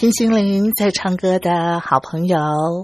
听心灵在唱歌的好朋友，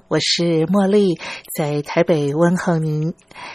我是茉莉，在台北问候您。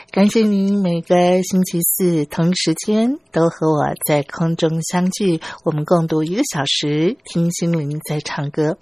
感谢您每个星期四同一时间都和我在空中相聚，我们共度一个小时听心灵在唱歌。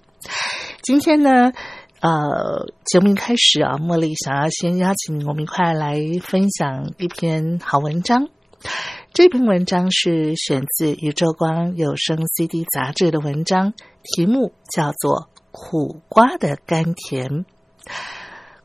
今天呢，呃，节目一开始啊，茉莉想要先邀请我们一块来分享一篇好文章。这篇文章是选自《宇宙光有声 CD 杂志》的文章，题目叫做《苦瓜的甘甜》。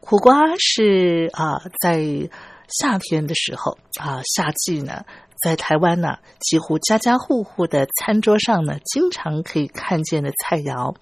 苦瓜是啊，在夏天的时候啊，夏季呢，在台湾呢，几乎家家户户的餐桌上呢，经常可以看见的菜肴。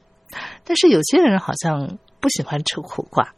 但是有些人好像不喜欢吃苦瓜。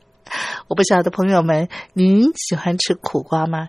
我不晓得朋友们，您喜欢吃苦瓜吗？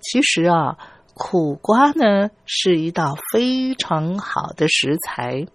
其实啊。苦瓜呢是一道非常好的食材，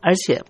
而且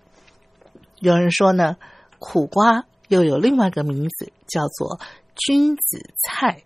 有人说呢，苦瓜又有另外一个名字，叫做君子菜，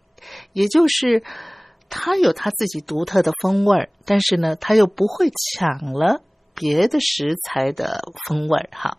也就是它有它自己独特的风味儿但是呢，它又不会抢了别的食材的风味儿哈，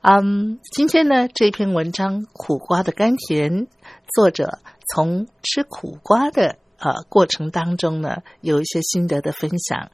嗯，今天呢这篇文章《苦瓜的甘甜》，作者从吃苦瓜的。呃，过程当中呢，有一些心得的分享，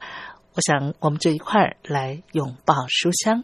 我想我们就一块儿来拥抱书香。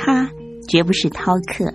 他绝不是饕客，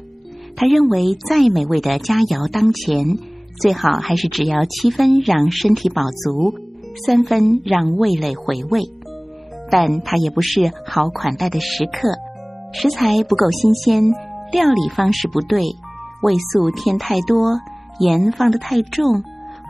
他认为再美味的佳肴当前，最好还是只要七分让身体饱足，三分让味蕾回味。但他也不是好款待的食客，食材不够新鲜，料理方式不对，味素添太多，盐放得太重，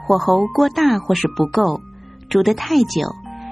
火候过大或是不够，煮得太久，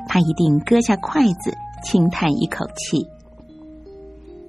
他一定搁下筷子，轻叹一口气。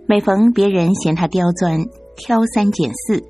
每逢别人嫌他刁钻、挑三拣四，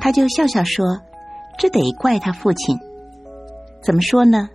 他就笑笑说：“这得怪他父亲。怎么说呢？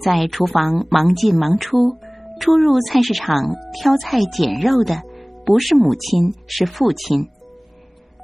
在厨房忙进忙出，出入菜市场挑菜拣肉的，不是母亲，是父亲。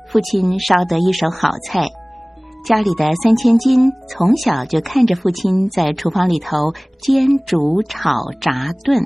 父亲烧得一手好菜，家里的三千金从小就看着父亲在厨房里头煎、煮、炒、炸、炖，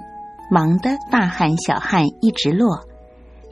忙得大汗小汗一直落。”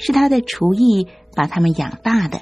是他的厨艺把他们养大的。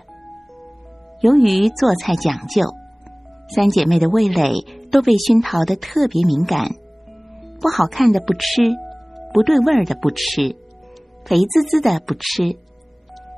由于做菜讲究，三姐妹的味蕾都被熏陶的特别敏感，不好看的不吃，不对味儿的不吃，肥滋滋的不吃，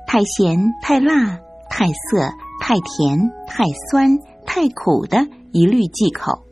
太咸、太辣、太涩、太甜、太酸、太苦的一律忌口。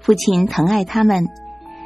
父亲疼爱他们，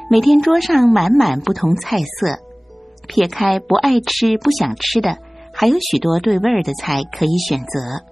每天桌上满满不同菜色，撇开不爱吃、不想吃的，还有许多对味儿的菜可以选择。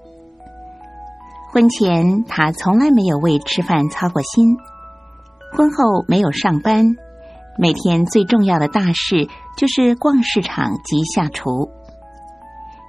婚前他从来没有为吃饭操过心，婚后没有上班，每天最重要的大事就是逛市场及下厨。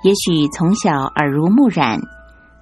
也许从小耳濡目染，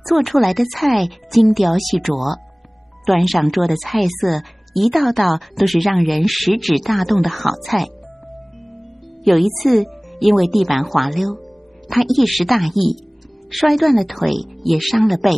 做出来的菜精雕细琢，端上桌的菜色一道道都是让人食指大动的好菜。有一次，因为地板滑溜，他一时大意，摔断了腿，也伤了背。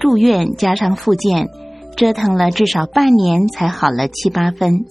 住院加上复健，折腾了至少半年才好了七八分。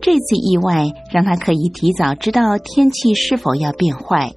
这次意外让他可以提早知道天气是否要变坏。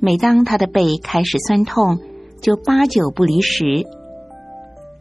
每当他的背开始酸痛，就八九不离十。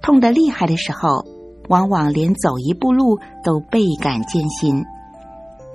痛得厉害的时候，往往连走一步路都倍感艰辛，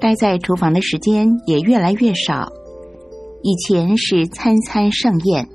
待在厨房的时间也越来越少。以前是餐餐盛宴。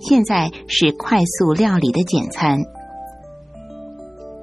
现在是快速料理的简餐。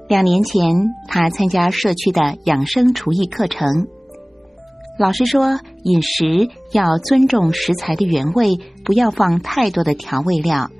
两年前，他参加社区的养生厨艺课程。老师说，饮食要尊重食材的原味，不要放太多的调味料，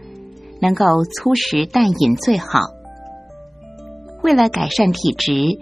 能够粗食淡饮最好。为了改善体质，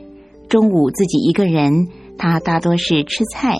中午自己一个人，他大多是吃菜。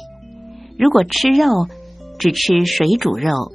如果吃肉，只吃水煮肉。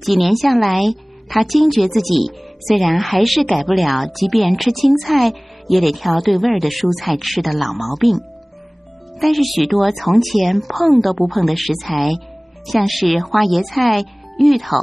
几年下来，他惊觉自己虽然还是改不了，即便吃青菜也得挑对味儿的蔬菜吃的老毛病。但是许多从前碰都不碰的食材，像是花椰菜、芋头，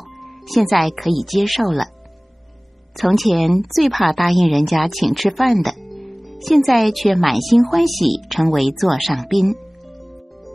现在可以接受了。从前最怕答应人家请吃饭的，现在却满心欢喜成为座上宾。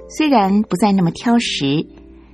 虽然不再那么挑食。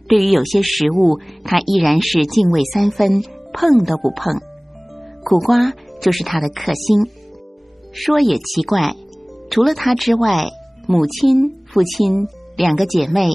对于有些食物，他依然是敬畏三分，碰都不碰。苦瓜就是他的克星。说也奇怪，除了他之外，母亲、父亲两个姐妹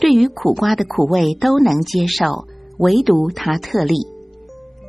对于苦瓜的苦味都能接受，唯独他特例。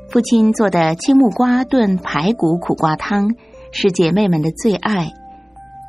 父亲做的青木瓜炖排骨苦瓜汤是姐妹们的最爱，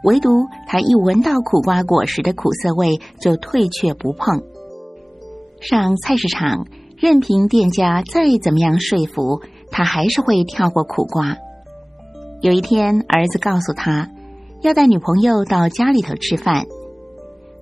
唯独他一闻到苦瓜果实的苦涩味就退却不碰。上菜市场，任凭店家再怎么样说服，他还是会跳过苦瓜。有一天，儿子告诉他要带女朋友到家里头吃饭。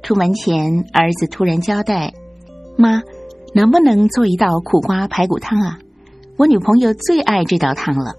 出门前，儿子突然交代：“妈，能不能做一道苦瓜排骨汤啊？我女朋友最爱这道汤了。”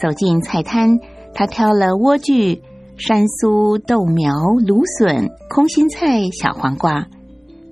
走进菜摊，他挑了莴苣、山苏、豆苗、芦笋、空心菜、小黄瓜。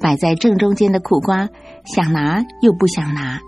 摆在正中间的苦瓜，想拿又不想拿。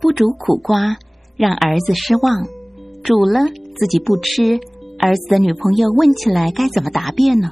不煮苦瓜，让儿子失望；煮了自己不吃，儿子的女朋友问起来该怎么答辩呢？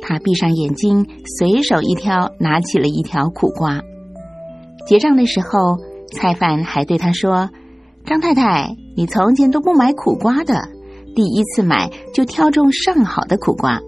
他闭上眼睛，随手一挑，拿起了一条苦瓜。结账的时候，菜贩还对他说：“张太太，你从前都不买苦瓜的，第一次买就挑中上好的苦瓜。”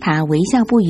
他微笑不语。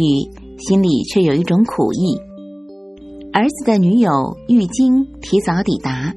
心里却有一种苦意。儿子的女友玉晶提早抵达，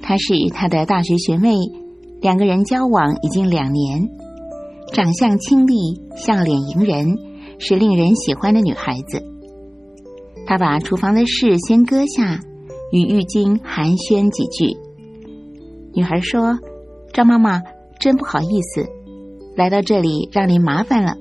她是他的大学学妹，两个人交往已经两年，长相清丽，笑脸迎人，是令人喜欢的女孩子。他把厨房的事先搁下，与玉晶寒暄几句。女孩说：“张妈妈，真不好意思，来到这里让您麻烦了。”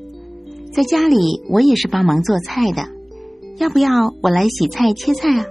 在家里，我也是帮忙做菜的，要不要我来洗菜切菜啊？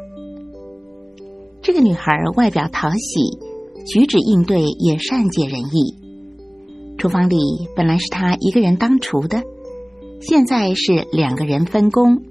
这个女孩外表讨喜，举止应对也善解人意。厨房里本来是她一个人当厨的，现在是两个人分工。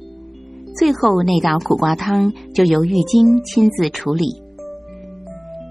最后那道苦瓜汤就由玉晶亲自处理。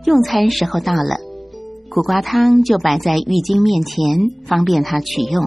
用餐时候到了，苦瓜汤就摆在玉晶面前，方便她取用。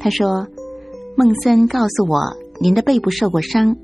他说：“孟森告诉我，您的背部受过伤，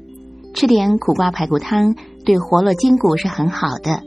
吃点苦瓜排骨汤对活络筋骨是很好的。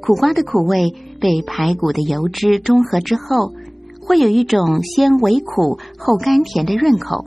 苦瓜的苦味被排骨的油脂中和之后，会有一种先微苦后甘甜的润口。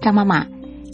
张妈妈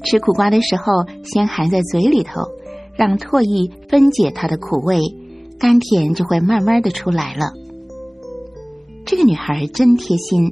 吃苦瓜的时候，先含在嘴里头，让唾液分解它的苦味，甘甜就会慢慢的出来了。”这个女孩真贴心，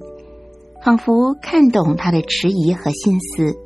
仿佛看懂他的迟疑和心思。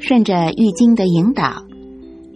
顺着玉晶的引导，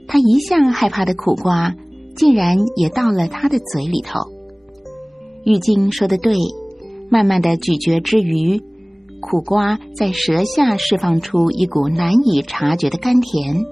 他一向害怕的苦瓜，竟然也到了他的嘴里头。玉晶说的对，慢慢的咀嚼之余，苦瓜在舌下释放出一股难以察觉的甘甜。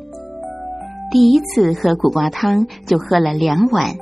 第一次喝苦瓜汤就喝了两碗。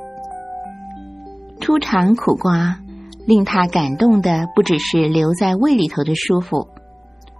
初尝苦瓜，令他感动的不只是留在胃里头的舒服。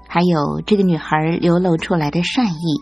还有这个女孩流露出来的善意，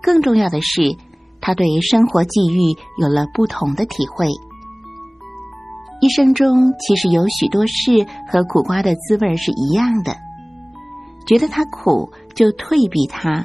更重要的是，他对生活际遇有了不同的体会。一生中其实有许多事和苦瓜的滋味是一样的，觉得它苦就退避它，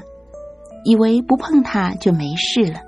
以为不碰它就没事了，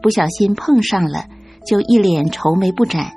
不小心碰上了就一脸愁眉不展。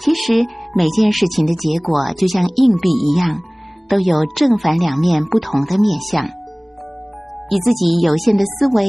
其实每件事情的结果就像硬币一样。都有正反两面不同的面相，以自己有限的思维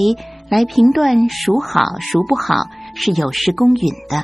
来评断孰好孰不好是有失公允的。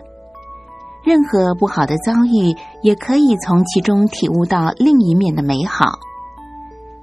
任何不好的遭遇，也可以从其中体悟到另一面的美好。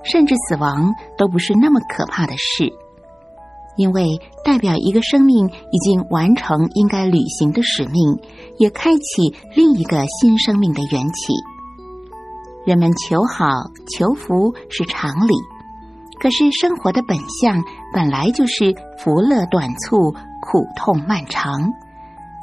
甚至死亡都不是那么可怕的事，因为代表一个生命已经完成应该履行的使命，也开启另一个新生命的缘起。人们求好求福是常理，可是生活的本相本来就是福乐短促、苦痛漫长。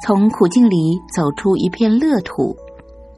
从苦境里走出一片乐土，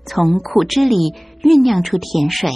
从苦汁里酝酿出甜水，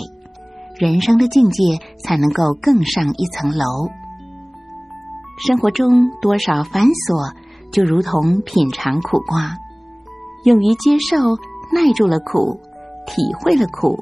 人生的境界才能够更上一层楼。生活中多少繁琐，就如同品尝苦瓜，勇于接受，耐住了苦，体会了苦。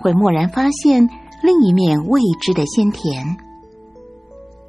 会蓦然发现另一面未知的鲜甜。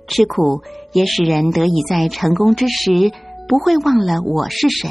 吃苦也使人得以在成功之时不会忘了我是谁；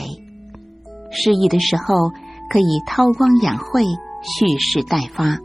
失意的时候可以韬光养晦，蓄势待发。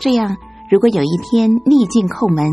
这样，如果有一天逆境叩门，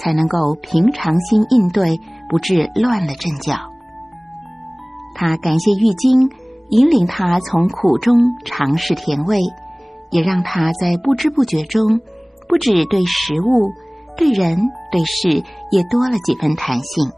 才能够平常心应对，不致乱了阵脚。他感谢玉晶，引领他从苦中尝试甜味。也让他在不知不觉中，不止对食物、对人、对事，也多了几分弹性。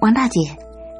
王大姐，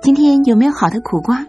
今天有没有好的苦瓜？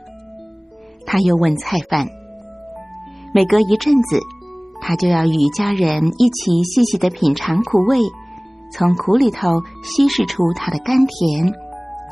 他又问菜贩。每隔一阵子，他就要与家人一起细细的品尝苦味，从苦里头稀释出它的甘甜，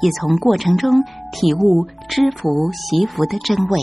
也从过程中体悟知福惜福的真味。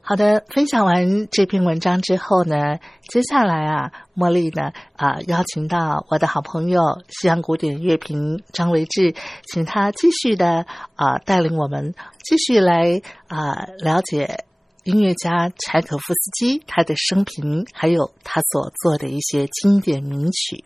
好的，分享完这篇文章之后呢，接下来啊，茉莉呢啊，邀请到我的好朋友西洋古典乐评张维志，请他继续的啊，带领我们继续来啊，了解音乐家柴可夫斯基他的生平，还有他所做的一些经典名曲。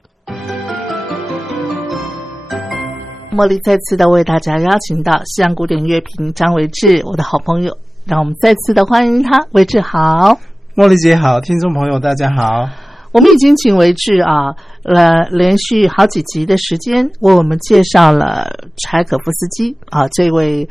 茉莉再次的为大家邀请到西洋古典乐评张维志，我的好朋友。让我们再次的欢迎他，维志好，茉莉姐好，听众朋友大家好。我们已经请维志啊，呃，连续好几集的时间为我们介绍了柴可夫斯基啊这位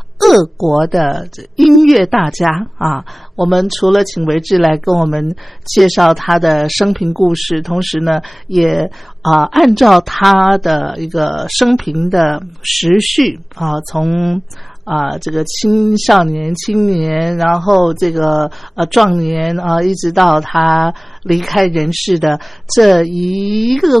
俄国的音乐大家啊。我们除了请维志来跟我们介绍他的生平故事，同时呢，也啊按照他的一个生平的时序啊从。啊，这个青少年、青年，然后这个呃壮年啊，一直到他离开人世的这一个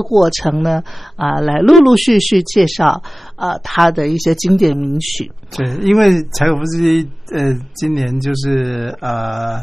过程呢，啊，来陆陆续续介绍啊他的一些经典名曲。对，因为柴可夫斯基呃，今年就是呃。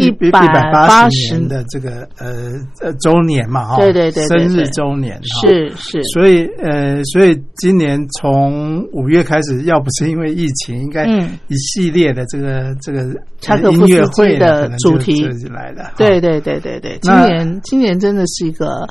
一百八十年的这个呃呃周年嘛，哈，对对对，生日周年是是，所以呃，所以今年从五月开始，要不是因为疫情，应该一系列的这个这个柴可夫斯基的主题来的，对对对对对，今年今年真的是一个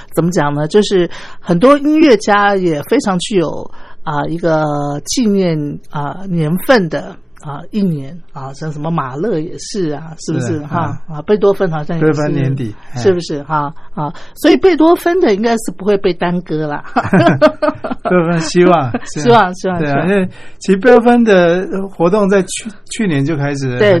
怎么讲呢？就是很多音乐家也非常具有啊一个纪念啊年份的。啊一年啊，像什么马勒也是啊，是不是哈啊？贝多芬好像贝多芬年底是不是哈啊？所以贝多芬的应该是不会被耽搁了。贝多芬希望 希望希望对啊，因为其实贝多芬的活动在去去年就开始很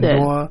多。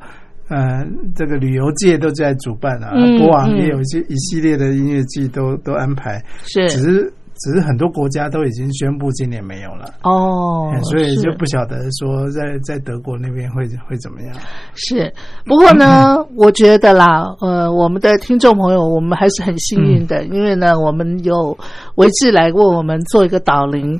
呃，这个旅游界都在主办啊，国王也有一些一系列的音乐季都都安排，是，只是只是很多国家都已经宣布今年没有了哦，所以就不晓得说在在德国那边会会怎么样。是，不过呢，我觉得啦，呃，我们的听众朋友，我们还是很幸运的，因为呢，我们有维志来为我们做一个导聆，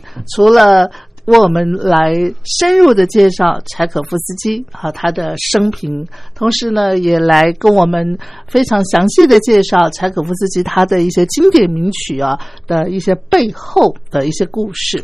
除了。为我们来深入的介绍柴可夫斯基和他的生平，同时呢，也来跟我们非常详细的介绍柴可夫斯基他的一些经典名曲啊的一些背后的一些故事。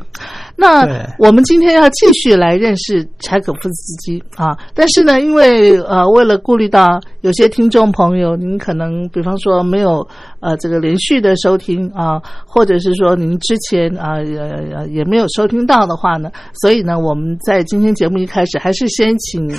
那我们今天要继续来认识柴可夫斯基啊，但是呢，因为呃，为了顾虑到有些听众朋友，您可能比方说没有呃这个连续的收听啊，或者是说您之前啊呃也没有收听到的话呢，所以呢，我们在今天节目一开始还是先请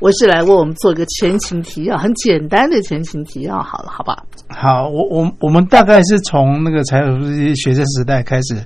我是来为我们做一个前情提要，很简单的前情提要，好了，好吧？好，我我我们大概是从那个柴可夫斯基学生时代开始。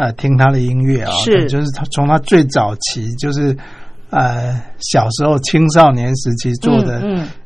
呃，听他的音乐啊，是，就是他从他最早期，就是呃小时候青少年时期做的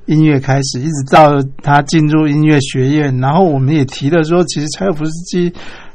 音乐开始，一直到他进入音乐学院。然后我们也提了说，其实柴可夫斯基，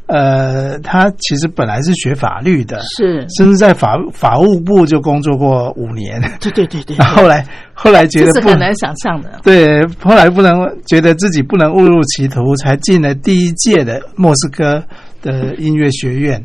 呃，他其实本来是学法律的，是，甚至在法法务部就工作过五年。对对对对。后来后来觉得是很难想象的。对，后来不能觉得自己不能误入歧途，才进了第一届的莫斯科。的音乐学院，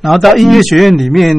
然后到音乐学院里面，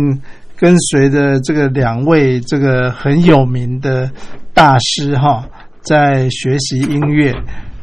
跟随着这个两位这个很有名的大师哈，在学习音乐。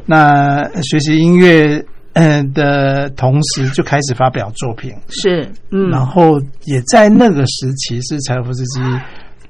那学习音乐嗯的同时，就开始发表作品。是，嗯，然后也在那个时期，是柴可夫斯基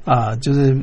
啊，就是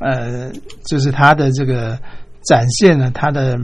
呃，就是他的这个展现了他的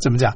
怎么讲？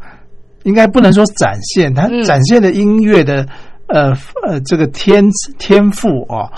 应该不能说展现，他展现的音乐的呃呃这个天天赋哦，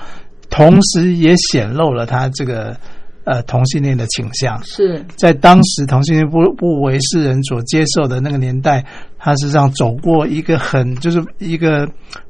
同时也显露了他这个呃同性恋的倾向。是在当时同性恋不不为世人所接受的那个年代，他实际上走过一个很就是一个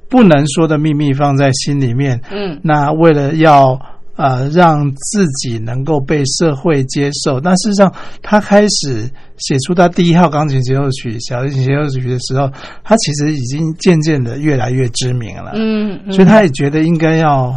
不能说的秘密放在心里面。嗯，那为了要。呃，让自己能够被社会接受。但事实上，他开始写出他第一号钢琴协奏曲、小提琴协奏曲的时候，他其实已经渐渐的越来越知名了。嗯，所以他也觉得应该要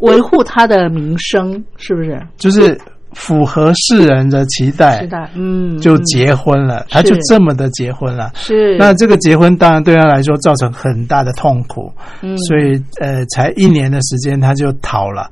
维护他的名声，是不是？就是符合世人的期待，期待，嗯，就结婚了。他就这么的结婚了。是。那这个结婚当然对他来说造成很大的痛苦。嗯，所以呃，才一年的时间他就逃了。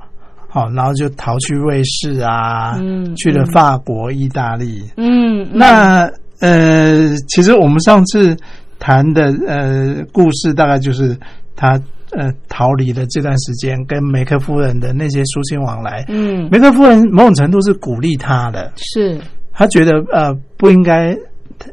好，然后就逃去瑞士啊，去了法国、意大利。嗯，那呃，其实我们上次谈的呃故事，大概就是他呃逃离的这段时间，跟梅克夫人的那些书信往来。嗯，梅克夫人某种程度是鼓励他的，是他觉得呃不应该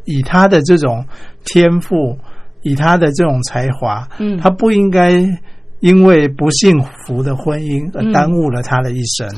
以他的这种天赋，以他的这种才华，嗯，他不应该。因为不幸福的婚姻而耽误了他的一生，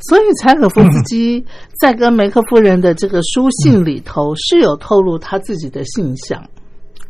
所以柴可夫斯基 在跟梅克夫人的这个书信里头是有透露他自己的性向，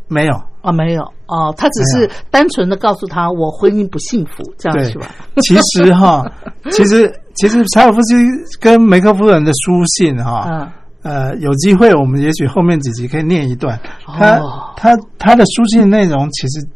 没有。啊，没有。哦，他只是单纯的告诉他我婚姻不幸福，这样是吧？其实哈，其实其实柴可夫斯基跟梅克夫人的书信哈，呃，有机会我们也许后面几集可以念一段，他他他的书信内容其实。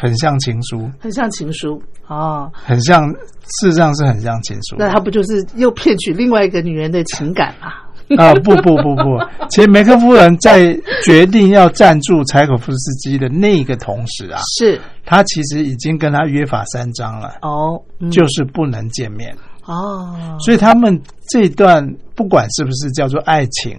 很像情书，很像情书啊，很像，事实上是很像情书。那他不就是又骗取另外一个女人的情感吗？啊，不不不不，其实梅克夫人在决定要赞助柴可夫斯基的那个同时啊，是。他其实已经跟他约法三章了哦，就是不能见面。哦，所以他们这段不管是不是叫做爱情，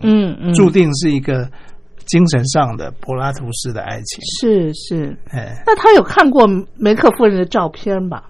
嗯嗯，注定是一个。精神上的柏拉图式的爱情。是是，哎，那他有看过梅克夫人的照片吧？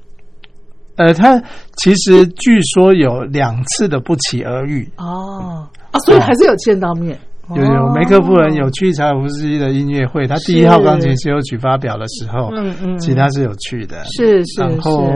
呃，他其实据说有两次的不期而遇。哦。啊，所以还是有见到面。有有梅克夫人有去柴可夫斯基的音乐会，他第一号钢琴协奏曲发表的时候，嗯嗯，其他是有去的，是是，然后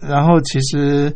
然后其实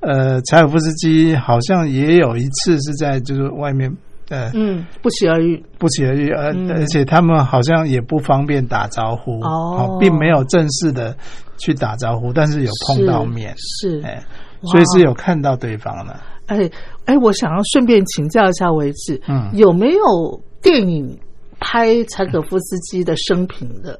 呃，柴可夫斯基好像也有一次是在就是外面呃嗯，不期而遇。不期而遇，而、嗯而且他们好像也不方便打招呼，哦并没有正式的去打招呼，但是有碰到面，是，是哎，所以是有看到对方的。哎哎，我想要顺便请教一下维志，嗯有没有电影拍柴可夫斯基的生平的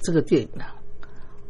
这个电影啊？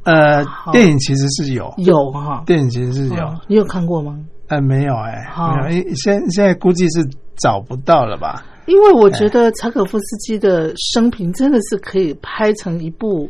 呃，电影其实是有，有哈，电影其实是有，嗯你有看过吗？呃，没有哎，好没有，因现现在估计是找不到了吧？因为我觉得柴可夫斯基的生平真的是可以拍成一部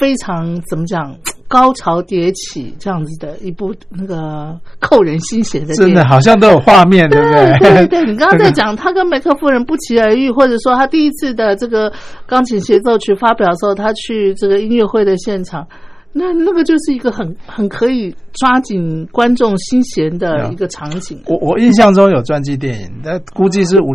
非常怎么讲高潮迭起这样子的一部那个扣人心弦的。真的好像都有画面，对不对对？对对，你刚刚在讲他跟梅克夫人不期而遇，或者说他第一次的这个钢琴协奏曲发表的时候，他去这个音乐会的现场，那那个就是一个很很可以抓紧观众心弦的一个场景。我我印象中有传记电影，但估计是五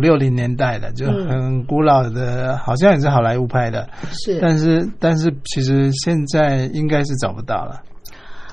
六零年代的，就嗯很古老的，好像也是好莱坞拍的。是，但是但是其实现在应该是找不到了。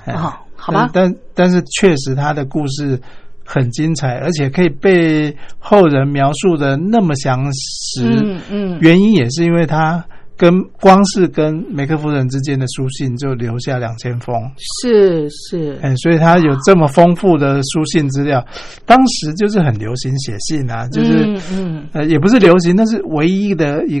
啊哦好吧但但但是确实他的故事很精彩，而且可以被后人描述的那么详实。嗯嗯，原因也是因为他跟光是跟梅克夫人之间的书信就留下两千封，是是，哎，所以他有这么丰富的书信资料。当时就是很流行写信啊，就是。嗯嗯呃，也不是流行，那是唯一的一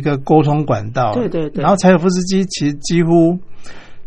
个沟通管道。对对对然后柴可夫斯基其实几乎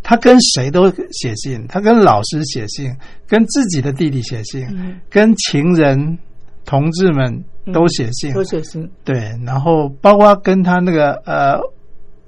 他跟谁都写信，他跟老师写信，跟自己的弟弟写信，嗯跟情人、同志们都写信。都写信，对，然后包括跟他那个呃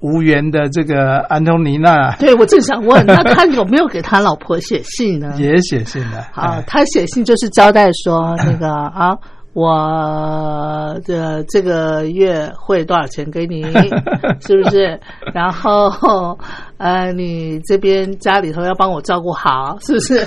无缘的这个安东尼娜对我正想问，那他有没有给他老婆写信呢？也写信的。好哎，他写信就是交代说 那个啊，我的这个月汇多少钱给你，是不是？然后呃，你这边家里头要帮我照顾好，是不是？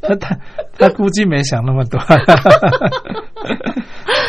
他他他估计没想那么多。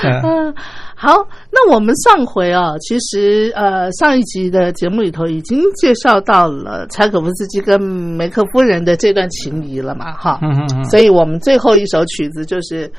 嗯 嗯，好，那我们上回啊，其实呃上一集的节目里头已经介绍到了柴可夫斯基跟梅克夫人的这段情谊了嘛，哈，嗯嗯嗯所以我们最后一首曲子就是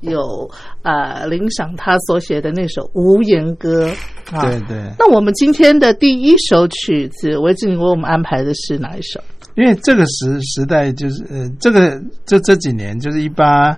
有呃林赏他所写的那首《无言歌》啊。对对。那我们今天的第一首曲子，维志，你为我们安排的是哪一首？因为这个时时代就是呃，这个这这几年就是一八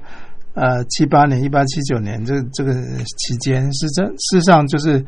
呃七八年、一八七九年这这个期间，是这事实上就是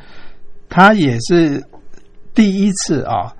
他也是第一次啊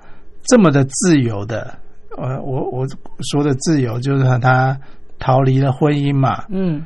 这么的自由的，呃，我我说的自由就是他他逃离了婚姻嘛，嗯，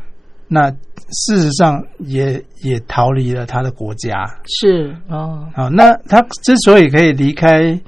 那事实上也也逃离了他的国家，是。哦，好，那他之所以可以离开，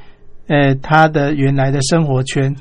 呃，他的原来的生活圈，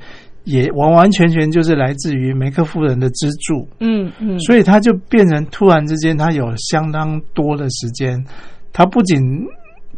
也完完全全就是来自于梅克夫人的资助，嗯嗯，所以他就变成突然之间，他有相当多的时间，他不仅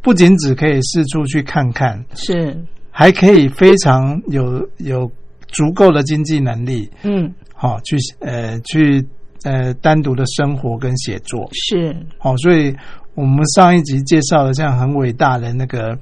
不仅只可以四处去看看，是。还可以非常有有足够的经济能力，嗯。好、去呃去呃单独的生活跟写作，是。哦，所以我们上一集介绍了像很伟大的那个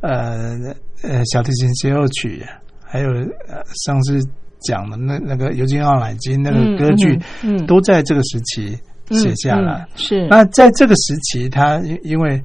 呃呃小提琴协奏曲，还有呃上次讲的那那个尤金奥乃金那个歌剧，嗯嗯。都在这个时期写下来。是。那在这个时期，他因因为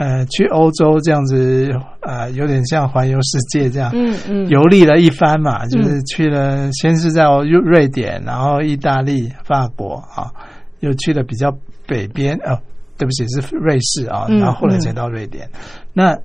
呃去欧洲这样子呃有点像环游世界这样。嗯嗯游历了一番嘛，就是去了，先是在瑞瑞典，然后意大利、法国啊，又去了比较北边哦，对不起是瑞士啊，嗯然后后来才到瑞典。那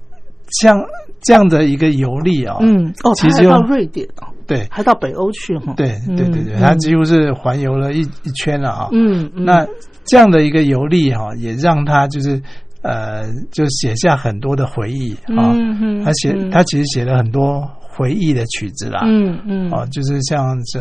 像这样的一个游历啊，嗯哦，其实到瑞典哦，对还到北欧去哈，对对对对，嗯他几乎是环游了一一圈了啊。嗯嗯那这样的一个游历哈、也让他就是呃，就写下很多的回忆啊。嗯嗯他写嗯他其实写了很多回忆的曲子啦。嗯嗯哦，就是像这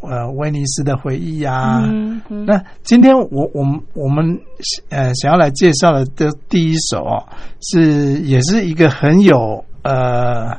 呃威尼斯的回忆啊。嗯嗯那今天我我们我们呃想要来介绍的的第一首哦，是也是一个很有呃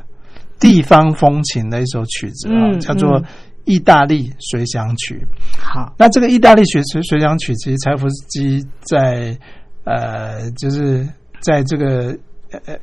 地方风情的一首曲子啊、嗯叫做嗯《意大利随想曲》。好那这个意大利随随随想曲，其实柴可夫斯基在呃，就是在这个呃，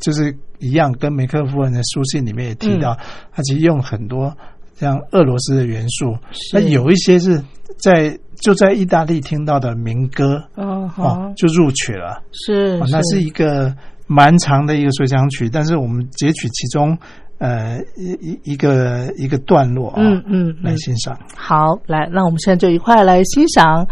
就是一样跟梅克夫人的书信里面也提到，他其实用很多像俄罗斯的元素，那有一些是在就在意大利听到的民歌哦，就入曲了。是哦，那是一个蛮长的一个随想曲，但是我们截取其中呃一一一个一个段落啊、嗯嗯嗯，来欣赏。好，来，那我们现在就一块来欣赏，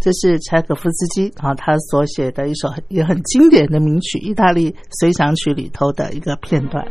这是柴可夫斯基啊，他所写的一首也很经典的名曲《意大利随想曲》里头的一个片段。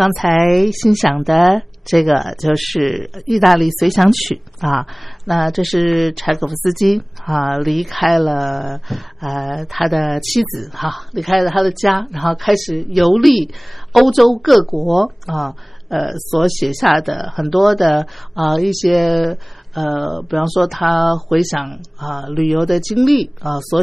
刚才欣赏的这个就是意大利随想曲啊，那这是柴可夫斯基啊离开了呃他的妻子哈、离开了他的家，然后开始游历欧洲各国啊，呃所写下的很多的啊一些。呃，比方说他回想啊、旅游的经历啊、所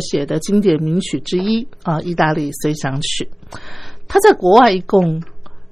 写的经典名曲之一啊、意大利随想曲。他在国外一共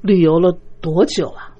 旅游了多久啊？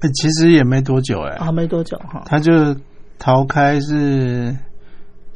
哎其实也没多久哎、啊，没多久哈。他就逃开是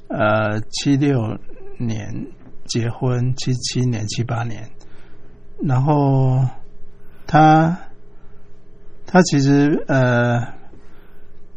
呃七六年结婚，七七年七八年，然后他他其实呃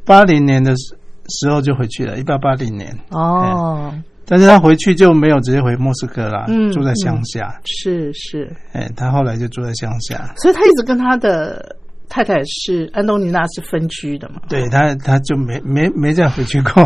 八零年的时时候就回去了，一八八零年，哦，但是他回去就没有直接回莫斯科啦，嗯住在乡下，是是，哎、他后来就住在乡下。所以他一直跟他的太太是安东尼娜是分居的嘛？对他，他就没没没再回去过，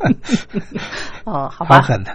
哦，好吧，好狠的。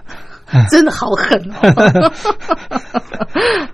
真的好狠哦！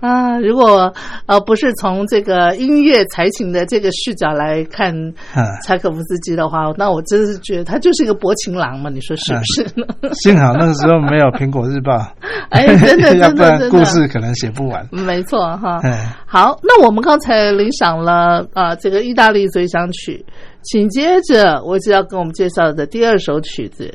啊，如果呃不是从这个音乐才情的这个视角来看嗯柴可夫斯基的话，那我真是觉得他就是一个薄情郎嘛，你说是不是呢？幸好那个时候没有《苹果日报》，哎，真的，要不然真的，真的，故事可能写不完。没错哈。哎，好，那我们刚才领赏了啊、这个意大利随想曲，紧接着我就要跟我们介绍的第二首曲子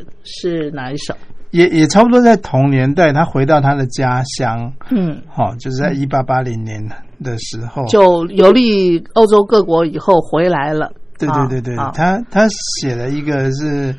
是哪一首？也也差不多在同年代，他回到他的家乡，嗯，哦、就是在一八八零年的时候。就游历欧洲各国以后回来了。对对对对，啊他他写了一个是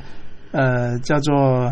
呃叫做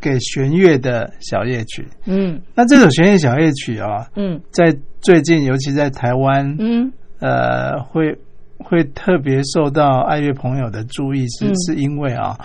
给弦乐的小夜曲。嗯那这首弦乐小夜曲啊、嗯在最近，尤其在台湾，嗯呃，会会特别受到爱乐朋友的注意，是、嗯是因为啊，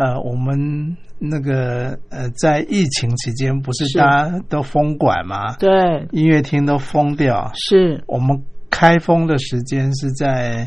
呃，我们那个呃，在疫情期间，不是是。大家都封馆吗？对，音乐厅都封掉，是。我们开封的时间是在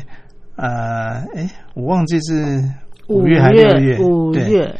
呃，哎，我忘记是五月还是六月？对，五月。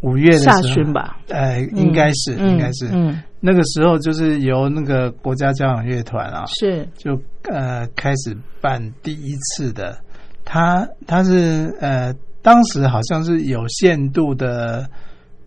五月的时候下旬，吧，呃，应该是，嗯应该是、嗯，那个时候，就是由那个国家交响乐团啊，是。就呃开始办第一次的，他他是呃当时好像是有限度的，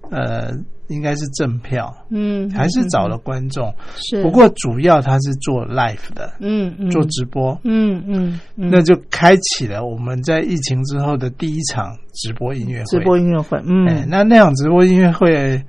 呃应该是赠票，嗯，还是找了观众，是，不过主要他是做 live 的，嗯嗯。做直播，嗯嗯嗯，那就开启了我们在疫情之后的第一场直播音乐会。直播音乐会，嗯，哎，那那场直播音乐会，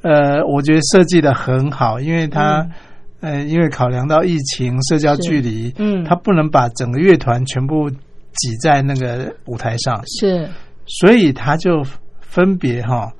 呃，我觉得设计的很好，因为它，呃，因为考量到疫情、社交距离，嗯，他不能把整个乐团全部挤在那个舞台上，是。所以他就分别哈，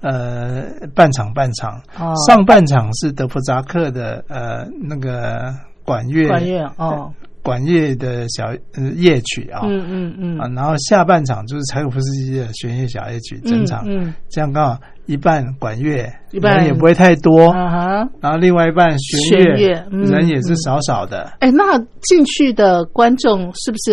呃，半场半场，哦，上半场是德弗扎克的呃那个管乐管乐哦，管乐的小呃夜曲啊。嗯嗯嗯。啊，然后下半场就是柴可夫斯基的弦乐小夜曲整场，嗯这样刚好一半管乐，一半。人也不会太多，嗯啊哈，然后另外一半弦弦乐嗯人也是少少的。哎，那进去的观众是不是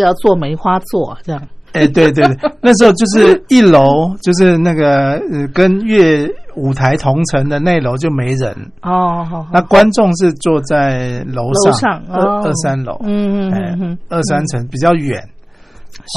要做梅花座啊？这样哎、对对对，那时候就是一楼，就是那个呃跟乐舞台同层的那楼就没人，哦，好好。那观众是坐在楼楼上，上二哦二三楼，嗯嗯哎嗯嗯，二三层比较远，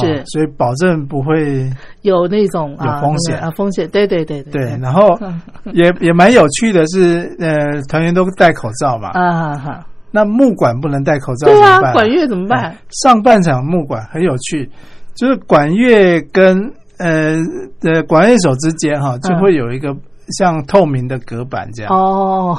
是。哦所以保证不会有那种啊有风险。那个啊，风险，对对对对。然后 也也蛮有趣的是，呃，团员都戴口罩嘛，啊哈，那木管不能戴口罩，对啊管乐怎么办？哎？上半场木管很有趣，就是管乐跟呃呃管乐手之间哈，就会有一个像透明的隔板这样。嗯哦，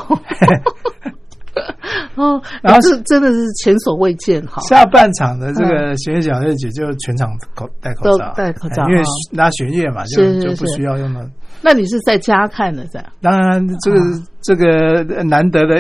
哦，然后是真的是前所未见哈。下半场的这个弦乐小乐曲就全场口戴口罩，戴口罩哎因为哦拉弦乐嘛，就就不需要用了。那你是在家看的，这样？当然，这个、啊这个难得的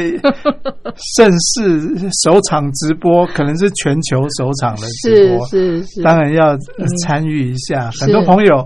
盛世首场直播，可能是全球首场的直播，是是，当然要参与一下。很多朋友，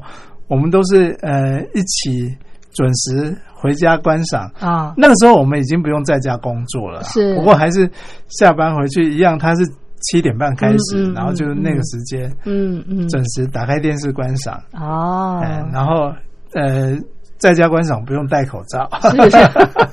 我们都是呃一起准时回家观赏。啊，那个时候我们已经不用在家工作了，是。不过还是下班回去一样，他是七点半开始，然后就是那个时间、嗯嗯，准时打开电视观赏，哦，哎，然后呃在家观赏不用戴口罩，是是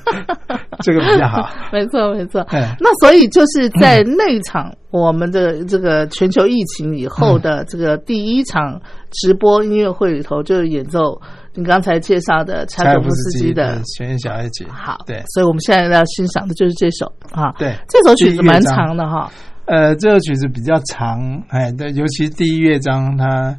这个比较好。没错没错。嗯那所以就是在那场我们的这个全球疫情以后的这个第一场直播音乐会里头，就是演奏你刚才介绍的柴可夫斯基的。弦乐小夜曲。好，对，所以我们现在要欣赏的就是这首啊。对这首曲子蛮长的哈。呃，这个曲子比较长，哎，对，尤其第一乐章它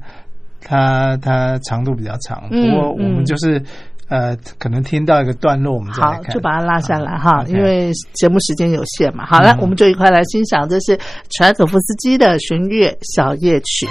它它长度比较长，嗯不过我们就是、呃，可能听到一个段落，我们再来好，看，就把它拉下来哈，因为节目时间有限嘛。好了，嗯我们就一块来欣赏，这是柴可夫斯基的弦乐小夜曲。《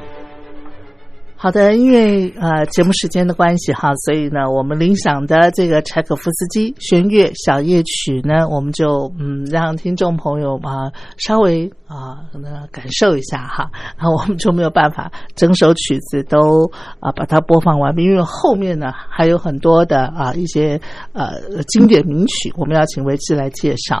好的，因为呃节目时间的关系哈，所以呢，我们铃响的这个柴可夫斯基弦乐小夜曲呢，我们就嗯让听众朋友啊稍微啊那感受一下哈，然后我们就没有办法整首曲子都啊把它播放完毕，因为后面呢还有很多的啊一些呃经典名曲，我们要请维基来介绍。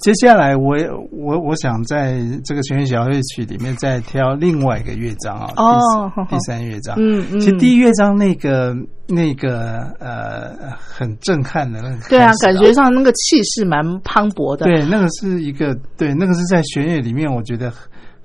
接下来，我我我想在这个弦乐小乐曲里面再挑另外一个乐章啊，哦，第三乐章。嗯嗯，其实第一乐章那个那个呃很震撼的那个，对啊，感觉上那个气势蛮磅礴的。对，那个是一个对，那个是在弦乐里面，我觉得。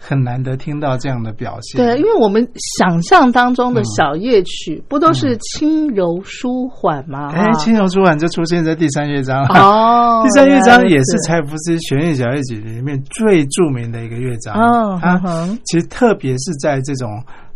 很难得听到这样的表现。对，因为我们想象当中的小夜曲不都是轻柔舒缓吗？哎，轻柔舒缓就出现在第三乐章了。哦，第三乐章也是柴可夫斯基弦乐小夜曲里面最著名的一个乐章。哦，它其实特别是在这种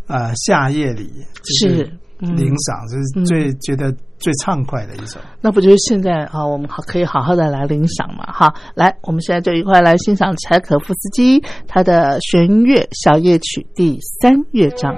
呃夏夜里是。领赏就是最觉得最畅快的一首，那不就是现在啊？我们好可以好好的来领赏嘛！哈，来，我们现在就一块来欣赏柴可夫斯基他的弦乐小夜曲第三乐章。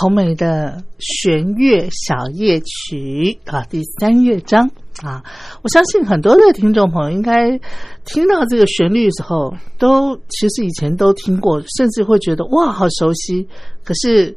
好美的弦乐小夜曲啊，第三乐章啊！我相信很多的听众朋友应该听到这个旋律的时候，都其实以前都听过，甚至会觉得哇，好熟悉。可是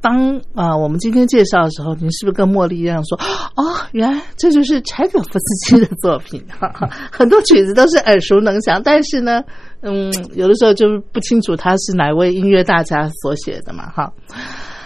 当啊，我们今天介绍的时候，您是不是跟茉莉一样说哦，原来这就是柴可夫斯基的作品？哈哈，很多曲子都是耳熟能详，但是呢，嗯，有的时候就不清楚他是哪位音乐大家所写的嘛，哈。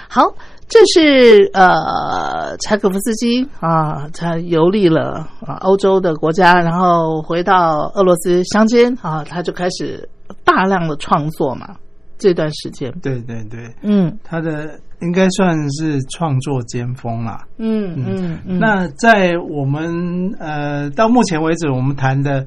好，这是呃柴可夫斯基啊，他游历了啊欧洲的国家，然后回到俄罗斯乡间啊，他就开始大量的创作嘛。这段时间，对对对，嗯他的应该算是创作尖峰啦。嗯嗯嗯，那在我们呃到目前为止，我们谈的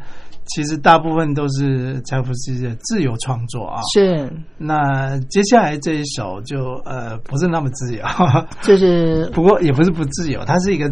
其实大部分都是柴可夫斯基的自由创作啊。是那接下来这一首就呃不是那么自由，就是 不过也不是不自由，它是一个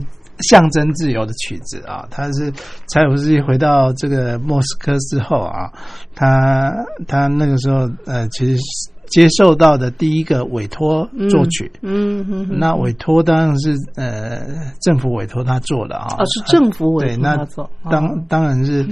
象征自由的曲子啊。它是柴可夫斯基回到这个莫斯科之后啊，他他那个时候呃其实接受到的第一个委托作曲。嗯嗯嗯，那委托当然是呃政府委托他做的啊，啊是政府委托他做，哦当当然是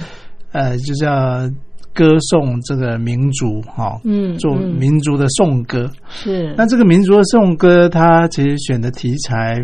呃就叫歌颂这个民族哈，嗯做嗯民族的颂歌。是那这个民族的颂歌，它其实选的题材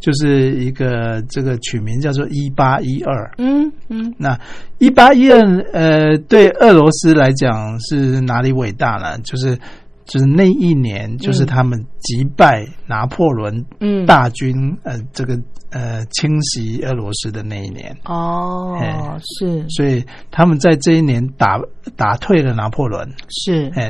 就是一个这个取名叫做一八一二。嗯嗯那一八一二呃，对俄罗斯来讲是哪里伟大呢？就是就是那一年，就是他们击败拿破仑嗯。大军，呃，这个呃侵袭俄罗斯的那一年。哦哎是。所以他们在这一年打打退了拿破仑。是。哎，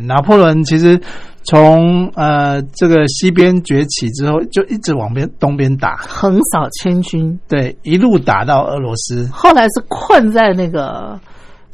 拿破仑其实从呃这个西边崛起之后，就一直往边东边打，横扫千军，对，一路打到俄罗斯。后来是困在那个，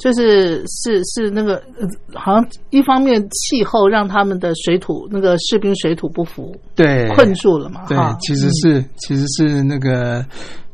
就是是是那个，呃好像一方面气候让他们的水土那个士兵水土不服，对，困住了嘛。对，其实是、其实是那个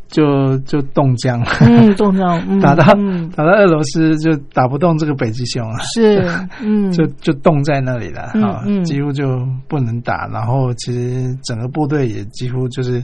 就就冻僵了，嗯，冻僵，嗯 打到、嗯打到俄罗斯就打不动这个北极熊了。是嗯就就冻在那里了嗯啊、嗯几乎就不能打。然后其实整个部队也几乎就是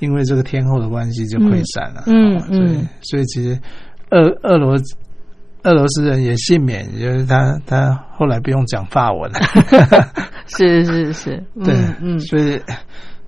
因为这个天后的关系就溃散了。嗯啊所以嗯所以其实俄俄罗俄罗斯人也幸免，就是他他后来不用讲法文了。是 是是，嗯对，嗯所以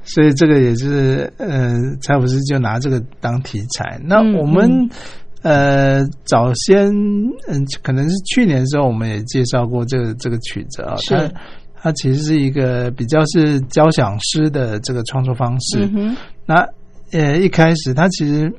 所以这个也是呃，柴普斯就拿这个当题材。那嗯我们、呃早先嗯，可能是去年的时候，我们也介绍过这个这个曲子啊，是。它它其实是一个比较是交响诗的这个创作方式。嗯那呃一开始它其实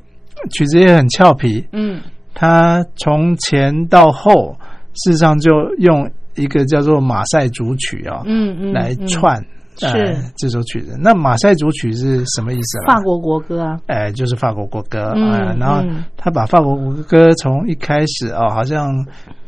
曲子也很俏皮，嗯它从前到后，事实上就用一个叫做马赛组曲啊、嗯嗯来嗯串、是。呃这首曲子。那马赛组曲是什么意思呢？法国国歌啊，哎、就是法国国歌啊、嗯。呃然后嗯他把法国国歌从一开始哦，好像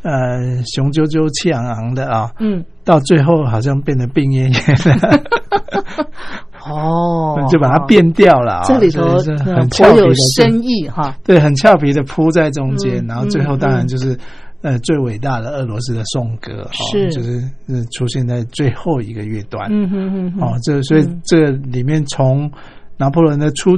呃雄赳赳气昂昂的啊、嗯。到最后好像变得病恹恹的，哦，就把它变掉了、啊。这里头很俏皮的颇有深意哈，对，很俏皮的铺在中间，嗯然后最后当然嗯就是、呃最伟大的俄罗斯的颂歌，哦、是就是呃出现在最后一个乐段。嗯哼哼哼，哦，这所以嗯这里面从拿破仑的出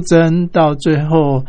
征到最后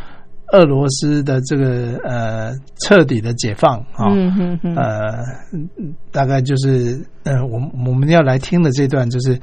俄罗斯的这个呃彻底的解放啊。哦嗯哼哼，呃，大概就是呃，我们我们要来听的这段，就是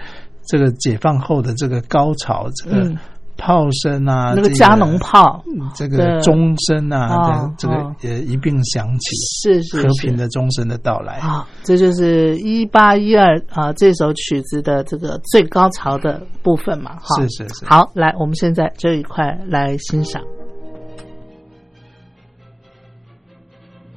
这个解放后的这个高潮，这个嗯炮声啊，这那个加农炮这个钟声啊，哦这个哦也一并响起，是是和平的钟声的到来。啊，这就是一八一二啊这首曲子的这个最高潮的部分嘛，哈。是是是，好，来，我们现在这一块来欣赏。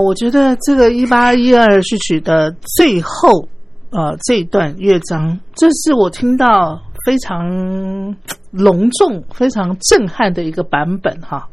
我觉得这个一八一二序曲的最后呃这一段乐章，这是我听到非常隆重、非常震撼的一个版本哈。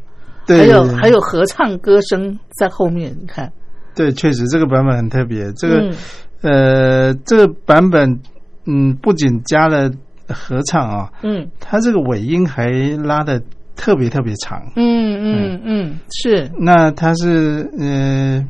对，还有还有合唱歌声在后面，你看。对，确实这个版本很特别。这个、嗯呃，这个版本嗯，不仅加了合唱啊，嗯它这个尾音还拉的特别特别长。嗯嗯嗯，是那他是呃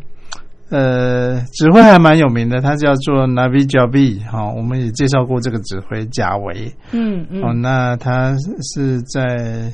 呃，指挥还蛮有名的，他叫做 Navi Jabi 哈、我们也介绍过这个指挥贾维。嗯哦，嗯那他是在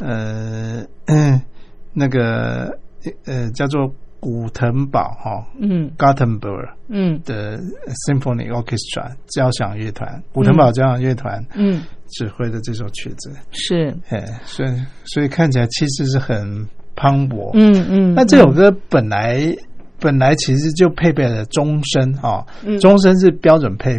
呃 那个呃叫做古腾堡哈、嗯 Gothenburg 嗯的 Symphony Orchestra 交响乐团，古腾堡交响乐团嗯，指挥的这首曲子，是哎，所以所以看起来气势是很磅礴。嗯嗯。那这首歌本来本来其实就配备了钟声啊，嗯钟声是标准配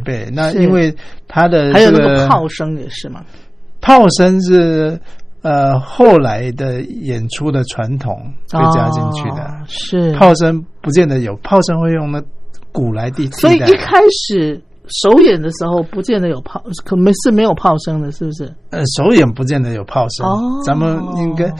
备。那因为它的还有那个个炮声也是嘛。炮声是呃后来的演出的传统被加进去的。哦是炮声不见得有，炮声会用那鼓来替替代所以一。开始首演的时候不见得有炮，可没是没有炮声的，是不是？呃，首演不见得有炮声，哦咱们应该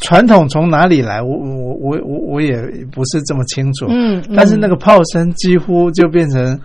传统从哪里来？我我我我我也不是这么清楚。嗯嗯但是那个炮声几乎就变成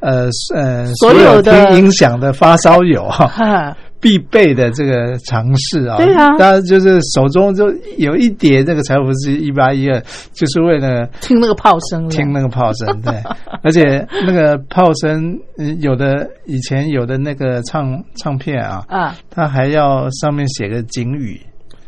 呃呃所有的听音响的发烧友哈哈，必备的这个尝试啊。对啊当然就是手中就有一叠这个财富是一八一二，就是为了听那个炮声，听那个炮声，对，而且那个炮声，嗯有的以前有的那个唱唱片啊，啊他还要上面写个警语，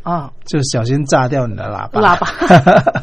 啊就小心炸掉你的喇叭。喇叭。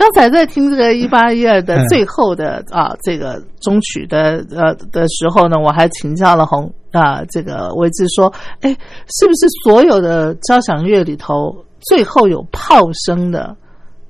刚才在听这个一八一二的嗯最后的啊这个中曲的呃的时候呢，我还请教了红啊这个维志说，哎，是不是所有的交响乐里头最后有炮声的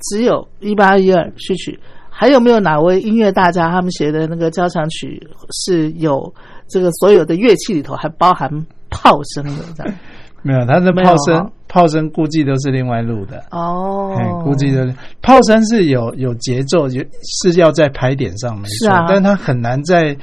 只有一八一二序曲？还有没有哪位音乐大家他们写的那个交响曲是有这个所有的乐器里头还包含炮声的？这样没有，他的没有炮声哈，炮声估计都是另外录的。哦。哎，估计的炮声是有有节奏，有是要在拍点上没错，但它很难在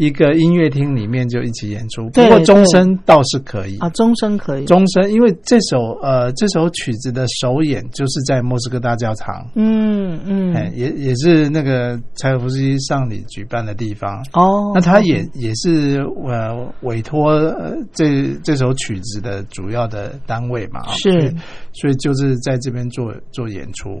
一个音乐厅里面就一起演出。不过钟声倒是可以啊，钟声可以，钟声，因为这首呃这首曲子的首演就是在莫斯科大教堂，嗯嗯，哎，也也是那个柴可夫斯基上里举办的地方。哦，那他也也是呃委托呃这这首曲子的主要的单位嘛，啊是所以所以就是在这边做做演出。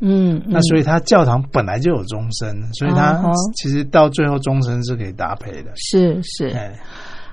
嗯，那所以他教堂本来就有钟声，所以他其实到最后钟声是可以搭配的。是是。哎，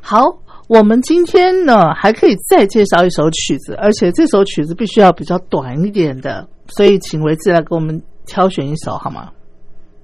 好。我们今天呢还可以再介绍一首曲子，而且这首曲子必须要比较短一点的，所以请维志来给我们挑选一首好吗？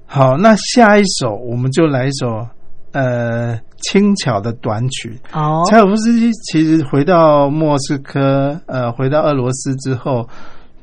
好，那下一首我们就来一首呃轻巧的短曲。哦，柴可夫斯基其实回到莫斯科，呃，回到俄罗斯之后，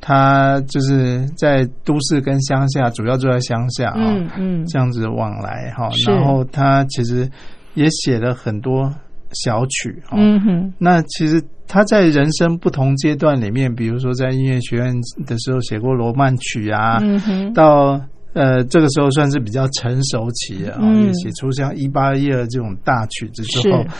他就是在都市跟乡下，主要住在乡下啊、嗯嗯。这样子往来哈。是。然后他其实也写了很多小曲哈。嗯哼，那其实他在人生不同阶段里面，比如说在音乐学院的时候写过罗曼曲啊，嗯哼，到呃这个时候算是比较成熟期啊，嗯。也写出像一八一二这种大曲子之后，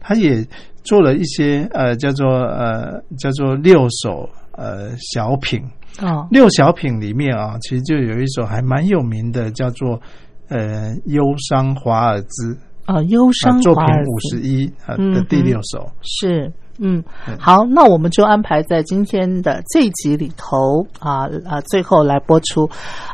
他也做了一些呃叫做呃叫做六首呃小品，哦，六小品里面啊，其实就有一首还蛮有名的，叫做呃忧伤华尔兹。啊，忧啊伤作品华尔五十一啊嗯的第六首。是，嗯，好，那我们就安排在今天的这一集里头啊啊，最后来播出。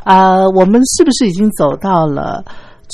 啊，我们是不是已经走到了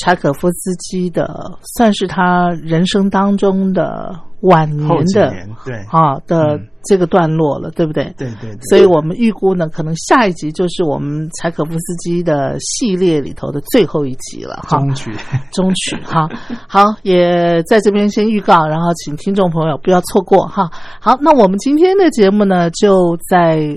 柴可夫斯基的，算是他人生当中的晚年的年对。啊的嗯这个段落了，对不对？对对对，所以我们预估呢，可能下一集就是我们柴可夫斯基的系列里头的最后一集了哈。中曲中曲哈，好，也在这边先预告，然后请听众朋友不要错过哈。好，那我们今天的节目呢，就在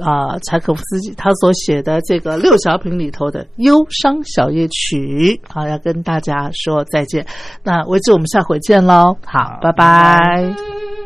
啊、柴可夫斯基他所写的这个六小品里头的忧伤小夜曲，好，要跟大家说再见。那为止，我们下回见喽，好，好拜拜